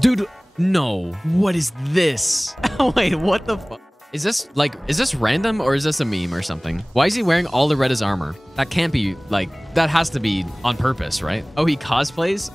Dude, no. What is this? Wait, what the fuck? Is this like, is this random or is this a meme or something? Why is he wearing all the red as armor? That can't be like, that has to be on purpose, right? Oh, he cosplays?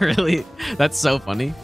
really? That's so funny.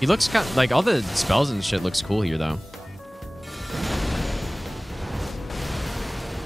He looks kind like all the spells and shit looks cool here though.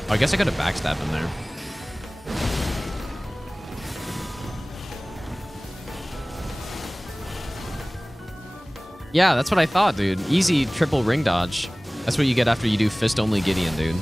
Oh, I guess I could have backstabbed him there. Yeah, that's what I thought, dude. Easy triple ring dodge. That's what you get after you do fist only Gideon, dude.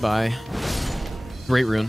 Bye. Great rune.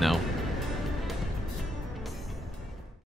No.